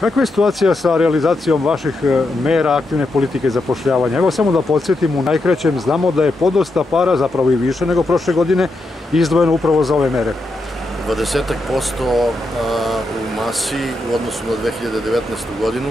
Kakva je situacija sa realizacijom vaših e, mera aktivne politike zapošljavanja? Evo samo da podsjetim, u najkrećem znamo da je podosta para, zapravo i više nego prošle godine, izdvojeno upravo za ove mere. 20% u masi u odnosu na 2019. godinu,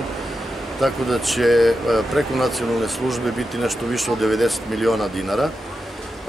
tako da će preko nacionalne službe biti nešto više od 90 miliona dinara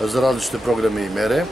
za različite programe i mere.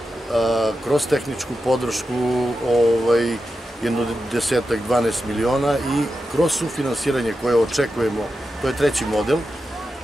Kroz tehničku podršku ovaj, jedno desetak, 12 miliona i kroz sufinansiranje koje očekujemo, to je treći model,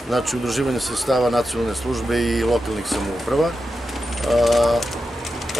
znači udruživanje sredstava nacionalne službe i lokalnih samouprava,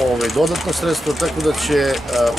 ovaj, dodatno sredstvo, tako da će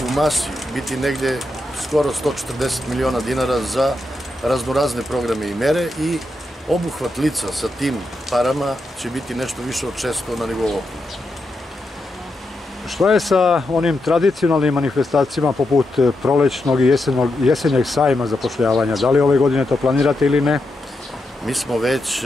u masi biti negde skoro 140 miliona dinara za raznorazne programe i mere i obuhvat lica sa tim parama će biti nešto više od 600 na nivou okruga. Šta je sa onim tradicionalnim manifestacijama poput prolećnog i jesenog, jesenjeg sajma zapošljavanja? Da li ove godine to planirate ili ne? Mi smo već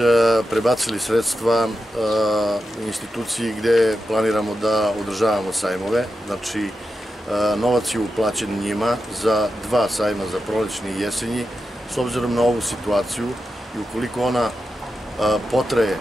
prebacili sredstva u instituciji gde planiramo da održavamo sajmove. Znači, novac je uplaćen njima za dva sajma za prolećni i jesenji. S obzirom na ovu situaciju i ukoliko ona potraje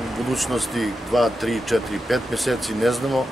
u budućnosti 2, 3, 4, 5 meseci, ne znamo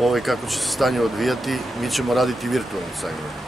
ovaj, kako će se stanje odvijati, mi ćemo raditi virtualni sajmove.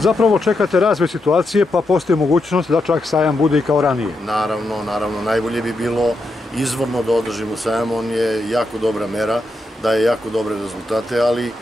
Zapravo čekate razvoj situacije, pa postoji mogućnost da čak sajam bude i kao ranije. Naravno, naravno, najbolje bi bilo izvorno da održimo sajam, on je jako dobra mera, daje jako dobre rezultate, ali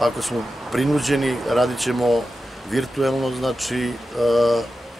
ako smo prinuđeni, radit ćemo virtuelno, znači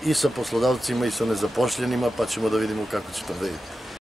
i sa poslodavcima i sa nezapošljenima, pa ćemo da vidimo kako će to da ide.